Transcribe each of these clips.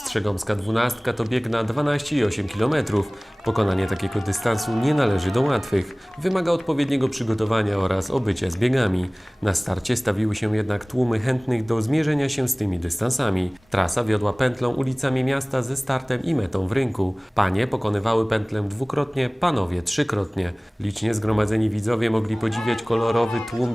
Strzegomska dwunastka to bieg na 12,8 km. Pokonanie takiego dystansu nie należy do łatwych. Wymaga odpowiedniego przygotowania oraz obycia z biegami. Na starcie stawiły się jednak tłumy chętnych do zmierzenia się z tymi dystansami. Trasa wiodła pętlą ulicami miasta ze startem i metą w rynku. Panie pokonywały pętlę dwukrotnie, panowie trzykrotnie. Licznie zgromadzeni widzowie mogli podziwiać kolorowy tłum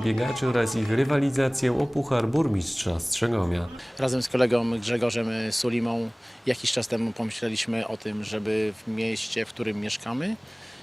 biegaczy oraz ich rywalizację o puchar burmistrza Strzegomia. Razem z kolegą Grzegorzem Sulimą jakiś czas temu pomyśleliśmy o tym, żeby w mieście, w którym mieszkamy,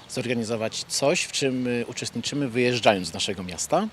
zorganizować coś, w czym y, uczestniczymy wyjeżdżając z naszego miasta.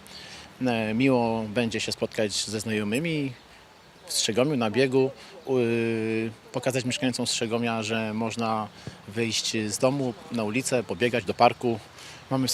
E, Miło będzie się spotkać ze znajomymi w Strzegomiu na biegu, pokazać mieszkańcom Strzegomia, że można wyjść z domu na ulicę, pobiegać do parku. Mamy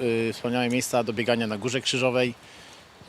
y, wspaniałe miejsca do biegania na Górze Krzyżowej.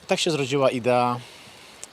Tak się zrodziła idea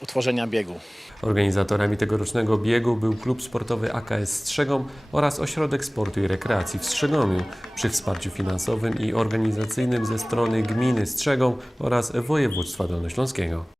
utworzenia biegu. Organizatorami tegorocznego biegu był klub sportowy AKS Strzegom oraz Ośrodek Sportu i Rekreacji w Strzegomiu przy wsparciu finansowym i organizacyjnym ze strony gminy Strzegom oraz województwa dolnośląskiego.